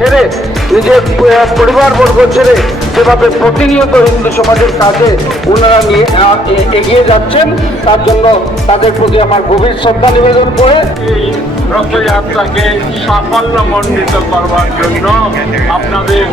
ছেড়ে নিজের পরিবারবর্গ ছেড়ে যেভাবে প্রতিনিয়ত হিন্দু সমাজের কাজে ওনারা নিয়ে এগিয়ে যাচ্ছেন। তার জন্য তাদের প্রতি আমার গভীর শ্রদ্ধা নিবেদন করে। এই রথযাত্রাকে সাফল্যমণ্ডিত করবার জন্য আপনাদের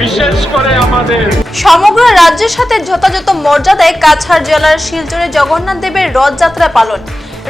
বিশেষ করে আমাদের সমগ্র রাজ্যের সাথে যথাযথ মর্যাদায় কাছাড় জেলার শিলচরে জগন্নাথ দেবের রথযাত্রা পালন।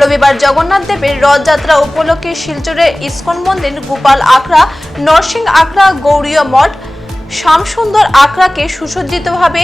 রবিবার জগন্নাথ দেবের রথযাত্রা উপলক্ষে শিলচরের ইস্কন মন্দির, গোপাল আখড়া নরসিং আখড়া, গৌরীয় মঠ, শ্যামসুন্দর আখড়াকে সুসজ্জিতভাবে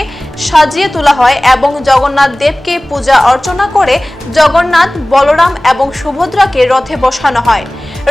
সাজিয়ে তোলা হয় এবং জগন্নাথ দেবকে পূজা অর্চনা করে জগন্নাথ, বলরাম এবং সুভদ্রাকে রথে বসানো হয়।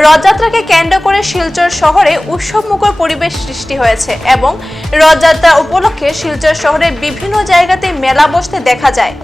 রথযাত্রাকে কেন্দ্র করে শিলচর শহরে উৎসবমুখর পরিবেশ সৃষ্টি হয়েছে এবং রথযাত্রা উপলক্ষে শিলচর শহরের বিভিন্ন জায়গাতে মেলা বসতে দেখা যায়।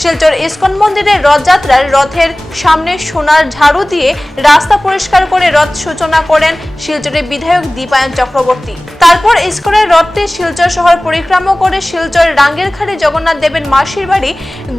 শিলচর ইস্কন মন্দিরের রথযাত্রার রথের সামনে সোনার ঝাড়ু দিয়ে রাস্তা পরিষ্কার করে রথ সূচনা করেন শিলচরের বিধায়ক দীপায়ন চক্রবর্তী। তারপর ইস্কনের রথটি শিলচর শহর পরিক্রমা করে শিলচর রাঙ্গেরখাড়ি জগন্নাথ দেবের মাসির বাড়ি,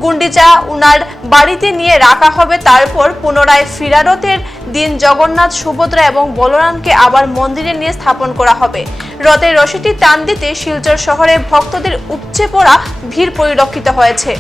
গুন্ডিচা উনার বাড়িতে নিয়ে রাখা হবে। তারপর পুনরায় ফিরারতের দিন জগন্নাথ, সুভদ্রা এবং বলরামকে আবার মন্দিরে নিয়ে স্থাপন করা হবে। রথের রশিটি টান দিতে শিলচর শহরে ভক্তদের উপচে পড়া ভিড় পরিলক্ষিত হয়েছে।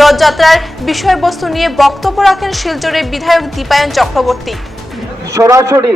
রথযাত্রার বিষয়বস্তু নিয়ে বক্তব্য রাখেন শিলচরের বিধায়ক দীপায়ন চক্রবর্তী। সরাসরি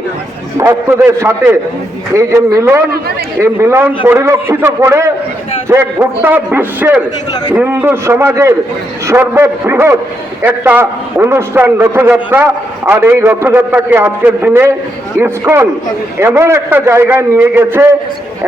ভক্তদের সাথে এই যে মিলন, এই মিলন পরিলক্ষিত করে যে গোটা বিশ্বের হিন্দু সমাজের সর্ববৃহৎ একটা অনুষ্ঠান রথযাত্রা, আর এই রথযাত্রাকে আজকের দিনে ইসকন এমন একটা জায়গায় নিয়ে গেছে,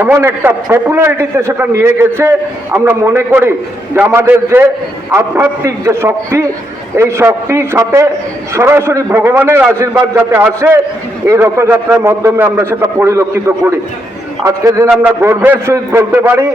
এমন একটা পপুলারিটিতে সেটা নিয়ে গেছে। আমরা মনে করি যে আমাদের যে আধ্যাত্মিক যে শক্তি, এই শক্তির সাথে সরাসরি ভগবানের আশীর্বাদ যাতে আসে, এই রথযাত্রার মাধ্যমে আমরা সেটা পরিলক্ষিত করি। আজকের দিন আমরা গর্বের সহিত বলতে পারি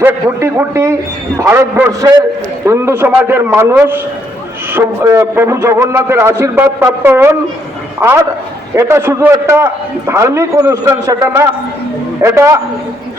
যে কোটি কোটি ভারতবর্ষের হিন্দু সমাজের মানুষ প্রভু জগন্নাথের আশীর্বাদ প্রাপ্ত হন। আর এটা শুধু একটা ধার্মিক অনুষ্ঠান, সেটা না, এটা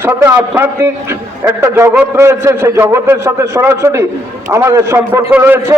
সাথে আধ্যাত্মিক একটা জগৎ রয়েছে। সেই জগতের সাথে সরাসরি আমাদের সম্পর্ক রয়েছে।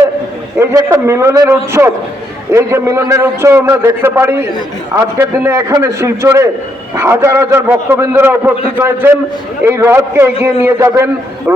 এই যে একটা মিলনের উৎসব এই যে মিলনের উৎসব আমরা দেখতে পারি, আজকের দিনে এখানে শিলচরে হাজার হাজার ভক্তবৃন্দরা উপস্থিত হয়েছেন। এই রথকে এগিয়ে নিয়ে যাবেন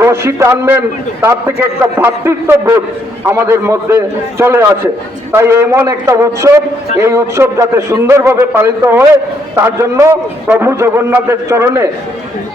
রশি টানবেন, তার থেকে একটা ভাতৃত্ব বোধ আমাদের মধ্যে চলে আসে। তাই এমন একটা উৎসব, এই উৎসব যাতে সুন্দরভাবে পালিত হয়, তার জন্য প্রভু জগন্নাথের চরণে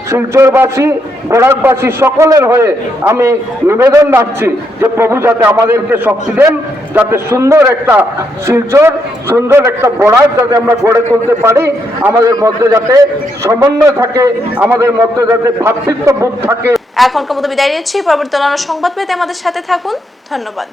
শিলচরবাসী, বরাকবাসী সকলের হয়ে আমি নিবেদন রাখছি যে প্রভু যাতে আমাদেরকে শক্তি দেন, যাতে সুন্দর একটা শিলচর, সুন্দর একটা বরাক যাতে আমরা গড়ে তুলতে পারি, আমাদের মধ্যে যাতে সমন্বয় থাকে, আমাদের মধ্যে যাতে ভ্রাতৃত্ববোধ থাকে। এখনকার মতো বিদায় নিচ্ছি। পরবর্তী সংবাদ পেতে আমাদের সাথে থাকুন। ধন্যবাদ।